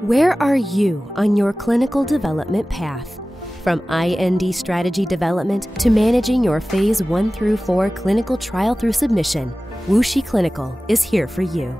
Where are you on your clinical development path? From IND strategy development to managing your phase 1 through 4 clinical trial through submission, Wuxi Clinical is here for you.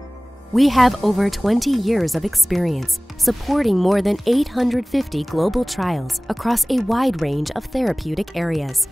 We have over 20 years of experience supporting more than 850 global trials across a wide range of therapeutic areas.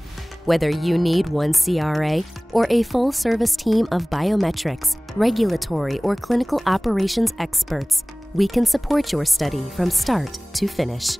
Whether you need one CRA or a full service team of biometrics, regulatory, or clinical operations experts, we can support your study from start to finish.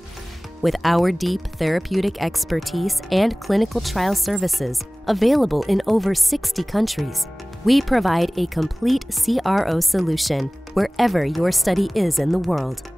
With our deep therapeutic expertise and clinical trial services available in over 60 countries, we provide a complete CRO solution wherever your study is in the world.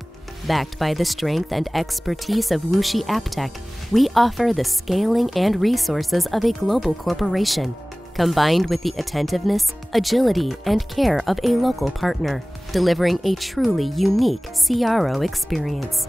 Backed by the strength and expertise of Wuxi AppTec, we offer the scaling and resources of a global corporation, combined with the attentiveness, agility, and care of a local partner, delivering a truly unique CRO experience.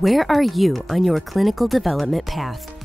Where are you on your clinical development path?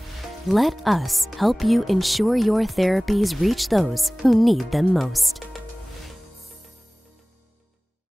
Let us help you ensure your therapies reach those who need them most.